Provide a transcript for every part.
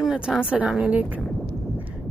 Cümleten selamünaleyküm.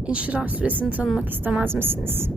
İnşirah suresini tanımak istemez misiniz?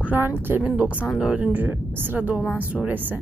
Kur'an-ı Kerim'in 94. sırada olan suresi.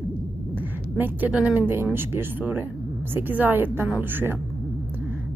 Mekke döneminde inmiş bir sure. 8 ayetten oluşuyor.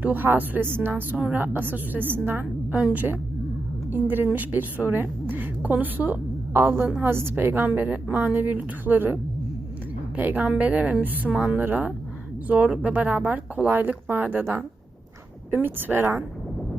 Duha suresinden sonra Asr suresinden önce indirilmiş bir sure. Konusu Allah'ın Hazreti Peygamber'e manevi lütufları, peygambere ve Müslümanlara zorluk ve beraber kolaylık vaat eden, ümit veren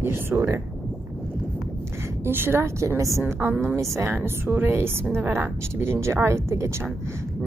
bir sure. İnşirah kelimesinin anlamı ise yani sureye ismini veren işte birinci ayette geçen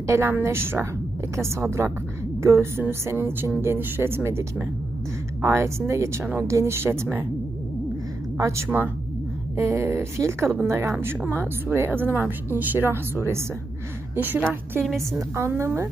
Elem neşrah ve kesadrak göğsünü senin için genişletmedik mi? Ayetinde geçen o genişletme, açma, e, fiil kalıbında gelmiş ama sureye adını vermiş. İnşirah suresi. İnşirah kelimesinin anlamı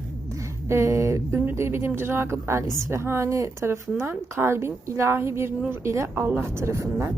e, ünlü dil bilimci Ragıp el-İsfahani tarafından kalbin ilahi bir nur ile Allah tarafından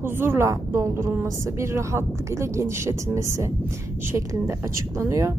huzurla doldurulması, bir rahatlık ile genişletilmesi şeklinde açıklanıyor.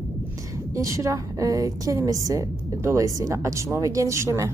İnşirah e, kelimesi dolayısıyla açma ve genişleme,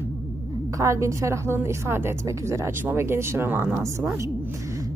kalbin ferahlığını ifade etmek üzere açma ve genişleme manası var.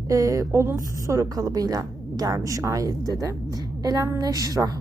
E, olumsuz soru kalıbıyla gelmiş ayette de. Elem neşrah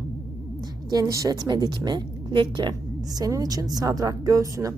genişletmedik mi? Leke senin için sadrak göğsünü.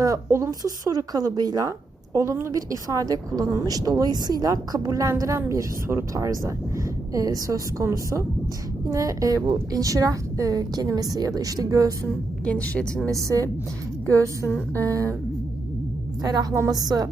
E, olumsuz soru kalıbıyla olumlu bir ifade kullanılmış. Dolayısıyla kabullendiren bir soru tarzı e, söz konusu. Yine e, bu inşirah e, kelimesi ya da işte göğsün genişletilmesi, göğsün e, ferahlaması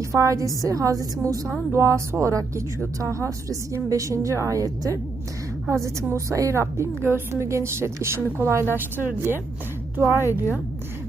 ifadesi Hz. Musa'nın duası olarak geçiyor. Taha suresi 25. ayette. Hz. Musa ey Rabbim göğsümü genişlet, işimi kolaylaştır diye dua ediyor.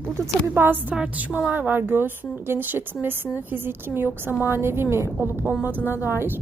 Burada tabi bazı tartışmalar var. Göğsün genişletilmesinin fiziki mi yoksa manevi mi olup olmadığına dair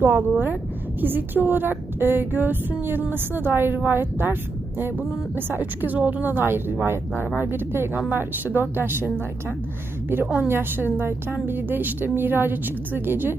doğal olarak. Fiziki olarak e, göğsün yarılmasına dair rivayetler e, bunun mesela üç kez olduğuna dair rivayetler var. Biri peygamber işte 4 yaşlarındayken, biri 10 yaşlarındayken, biri de işte miraca çıktığı gece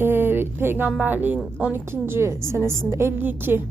e, peygamberliğin 12. senesinde 52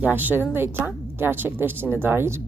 yaşlarındayken gerçekleştiğine dair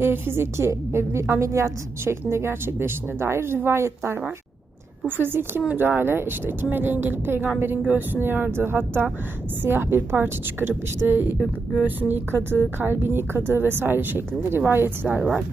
e, fiziki e, bir ameliyat şeklinde gerçekleştiğine dair rivayetler var. Bu fiziki müdahale işte iki meleğin gelip peygamberin göğsünü yardığı hatta siyah bir parça çıkarıp işte göğsünü yıkadığı, kalbini yıkadığı vesaire şeklinde rivayetler var.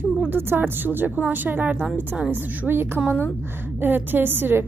Şimdi burada tartışılacak olan şeylerden bir tanesi şu yıkamanın e, tesiri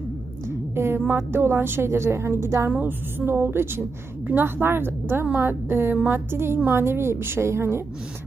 e, madde olan şeyleri hani giderme hususunda olduğu için günahlar da mad, e, maddi değil manevi bir şey hani.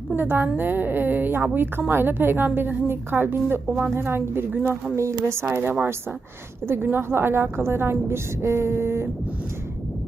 Bu nedenle e, ya bu yıkamayla peygamberin hani kalbinde olan herhangi bir günaha meyil vesaire varsa ya da günahla alakalı herhangi bir e,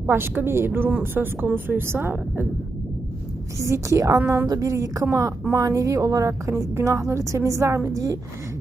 başka bir durum söz konusuysa fiziki anlamda bir yıkama manevi olarak hani günahları temizler mi diye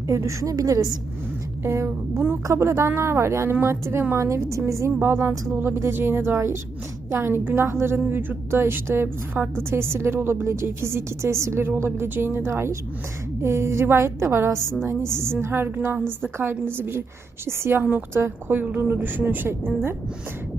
e, düşünebiliriz. E, bunu kabul edenler var. Yani maddi ve manevi temizliğin bağlantılı olabileceğine dair. Yani günahların vücutta işte farklı tesirleri olabileceği, fiziki tesirleri olabileceğine dair e, rivayet de var aslında. Hani sizin her günahınızda kalbinize bir işte siyah nokta koyulduğunu düşünün şeklinde.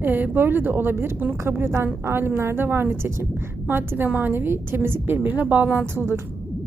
E, böyle de olabilir. Bunu kabul eden alimler de var nitekim. Maddi ve manevi temizlik birbiriyle bağlantılıdır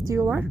diyorlar.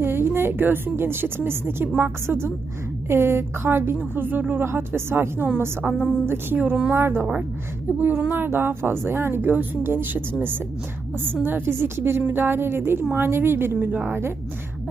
Ee, yine göğsün genişletilmesindeki maksadın e, kalbin huzurlu, rahat ve sakin olması anlamındaki yorumlar da var. Ve bu yorumlar daha fazla. Yani göğsün genişletilmesi aslında fiziki bir müdahaleyle değil, manevi bir müdahale.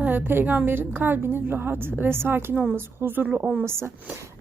E, peygamberin kalbinin rahat ve sakin olması, huzurlu olması,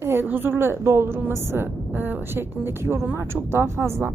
e, huzurla doldurulması e, şeklindeki yorumlar çok daha fazla.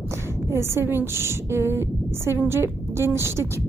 E, sevinç, e, sevince genişlik,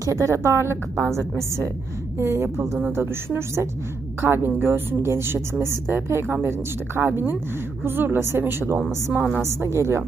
kedere darlık benzetmesi e, yapıldığını da düşünürsek kalbin göğsünün genişletilmesi de peygamberin işte kalbinin huzurla sevinçle dolması manasına geliyor.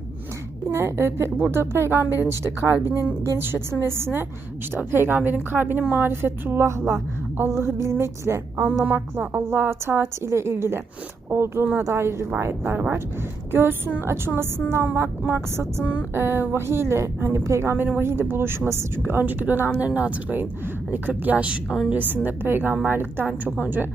Yine e, pe, burada peygamberin işte kalbinin genişletilmesine işte peygamberin kalbinin marifetullahla Allah'ı bilmekle, anlamakla, Allah'a taat ile ilgili olduğuna dair rivayetler var. Göğsünün açılmasından bak maksatın e, vahiy ile hani peygamberin vahiy ile buluşması. Çünkü önceki dönemlerini hatırlayın. Hani 40 yaş öncesinde peygamberlikten çok önce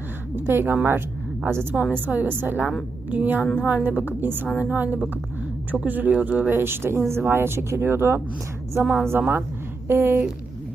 peygamber Hz. Muhammed sallallahu aleyhi ve sellem dünyanın haline bakıp insanların haline bakıp çok üzülüyordu ve işte inzivaya çekiliyordu zaman zaman. E,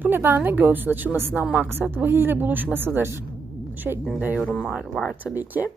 bu nedenle göğsün açılmasından maksat vahiy ile buluşmasıdır şeklinde yorumlar var tabii ki.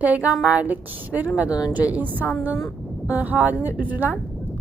peygamberlik verilmeden önce insanlığın e, haline üzülen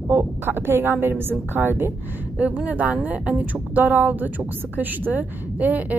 o peygamberimizin kalbi e, bu nedenle hani çok daraldı, çok sıkıştı ve e,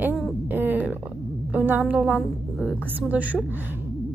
en e, önemli olan kısmı da şu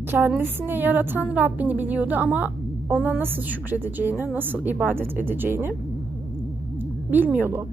kendisini yaratan Rabbini biliyordu ama ona nasıl şükredeceğini, nasıl ibadet edeceğini bilmiyordu.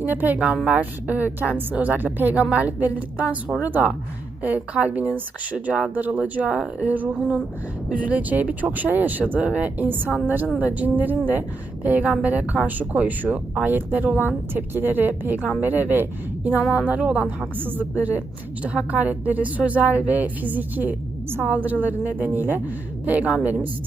Yine peygamber e, kendisine özellikle peygamberlik verildikten sonra da e, kalbinin sıkışacağı, daralacağı, e, ruhunun üzüleceği birçok şey yaşadı ve insanların da cinlerin de peygambere karşı koyuşu, ayetleri olan tepkileri, peygambere ve inananları olan haksızlıkları, işte hakaretleri, sözel ve fiziki saldırıları nedeniyle peygamberimiz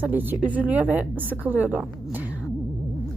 tabii ki üzülüyor ve sıkılıyordu.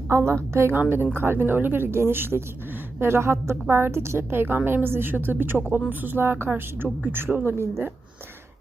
Allah peygamberin kalbine öyle bir genişlik ve rahatlık verdi ki peygamberimiz yaşadığı birçok olumsuzluğa karşı çok güçlü olabildi.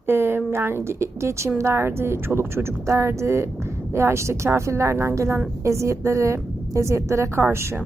Ee, yani ge- geçim derdi, çoluk çocuk derdi veya işte kafirlerden gelen eziyetlere eziyetlere karşı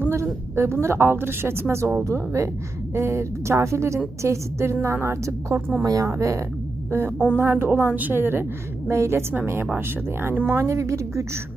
bunların bunları aldırış etmez oldu ve e, kafirlerin tehditlerinden artık korkmamaya ve e, onlarda olan şeylere meyletmemeye başladı. Yani manevi bir güç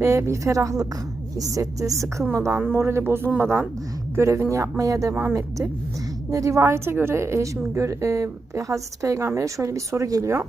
ve bir ferahlık hissetti. Sıkılmadan, morali bozulmadan görevini yapmaya devam etti. Yine rivayete göre e, şimdi gör, e, Hazreti Peygamber'e şöyle bir soru geliyor.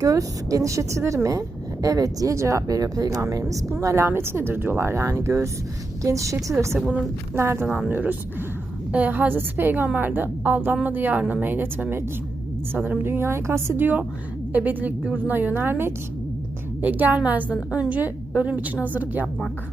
Göğüs genişletilir mi? Evet diye cevap veriyor Peygamberimiz. Bunun alameti nedir diyorlar. Yani göğüs genişletilirse bunu nereden anlıyoruz? E, Hazreti Peygamber de aldanma diyarına meyletmemek, sanırım dünyayı kastediyor. Ebedilik yurduna yönelmek ve gelmezden önce ölüm için hazırlık yapmak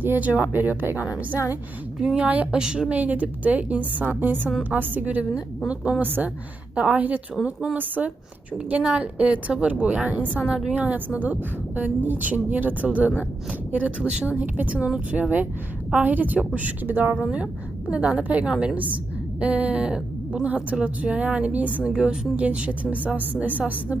diye cevap veriyor peygamberimiz. Yani dünyaya aşırı meyledip de insan insanın asli görevini unutmaması, e, ahireti unutmaması. Çünkü genel e, tavır bu. Yani insanlar dünya hayatında dalıp e, niçin yaratıldığını, yaratılışının hikmetini unutuyor ve ahiret yokmuş gibi davranıyor. Bu nedenle peygamberimiz e, bunu hatırlatıyor. Yani bir insanın göğsünün genişletilmesi aslında esasında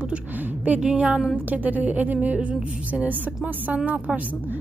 budur. Ve dünyanın kederi, elimi, üzüntüsü seni sıkmazsan ne yaparsın?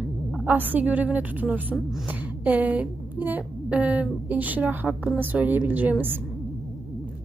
Asli görevine tutunursun. Ee, yine e, inşirah hakkında söyleyebileceğimiz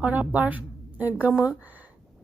Araplar e, gamı,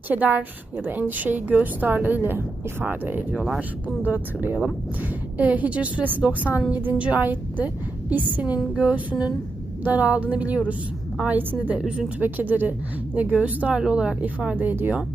keder ya da endişeyi göğüs darlığıyla ifade ediyorlar. Bunu da hatırlayalım. E, Hicr suresi 97. ayette biz senin göğsünün daraldığını biliyoruz. Ayetinde de üzüntü ve kederi yine göğüs darlığı olarak ifade ediyor.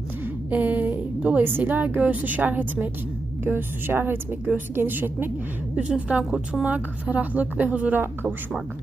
E, dolayısıyla göğsü şerh etmek, göğsü şerh etmek, göğsü genişletmek, üzüntüden kurtulmak, ferahlık ve huzura kavuşmak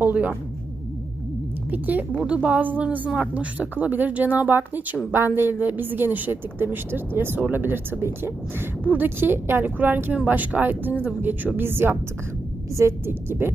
oluyor. Peki burada bazılarınızın aklına şu takılabilir. Cenab-ı Hak niçin ben değil de biz genişlettik demiştir diye sorulabilir tabii ki. Buradaki yani Kur'an-ı Kerim'in başka ayetlerinde de bu geçiyor. Biz yaptık, biz ettik gibi.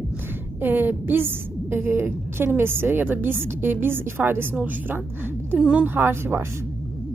Ee, biz e, kelimesi ya da biz e, biz ifadesini oluşturan nun harfi var.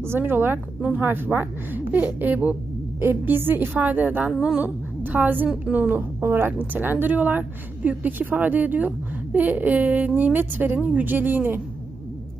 Zamir olarak nun harfi var ve e, bu e, bizi ifade eden nunu tazim nunu olarak nitelendiriyorlar. Büyüklük ifade ediyor ve e, nimet verenin yüceliğini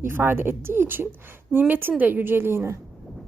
ifade ettiği için nimetin de yüceliğini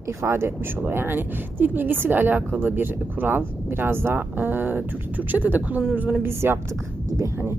ifade etmiş oluyor. Yani dil bilgisiyle alakalı bir kural. Biraz daha e, Türk, Türkçe'de de kullanıyoruz bunu biz yaptık gibi hani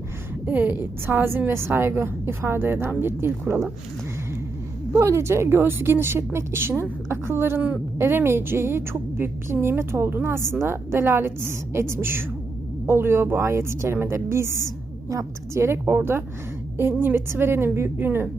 e, tazim ve saygı ifade eden bir dil kuralı. Böylece göğsü genişletmek işinin akılların eremeyeceği çok büyük bir nimet olduğunu aslında delalet etmiş oluyor bu ayet-i kerimede. Biz yaptık diyerek orada e, nimeti verenin büyüklüğünü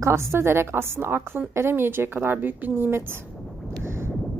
kastederek aslında aklın eremeyeceği kadar büyük bir nimet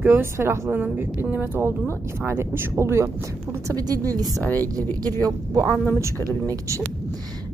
göğüs ferahlığının büyük bir nimet olduğunu ifade etmiş oluyor. Burada tabi dil bilgisi araya giriyor bu anlamı çıkarabilmek için.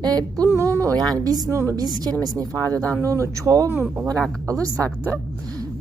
E, bu nunu yani biz nunu, biz kelimesini ifade eden nunu çoğul nun olarak alırsak da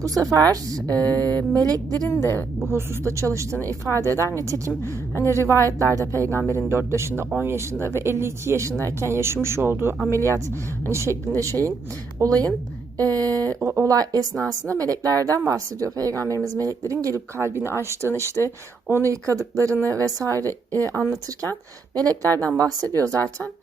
bu sefer e, meleklerin de bu hususta çalıştığını ifade eder. Nitekim hani rivayetlerde peygamberin 4 yaşında, 10 yaşında ve 52 yaşındayken yaşamış olduğu ameliyat hani şeklinde şeyin olayın e, o, olay esnasında meleklerden bahsediyor. Peygamberimiz meleklerin gelip kalbini açtığını işte onu yıkadıklarını vesaire e, anlatırken meleklerden bahsediyor zaten.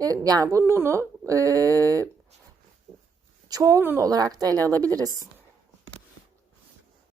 E, yani bu nunu e, çoğul nun olarak da ele alabiliriz.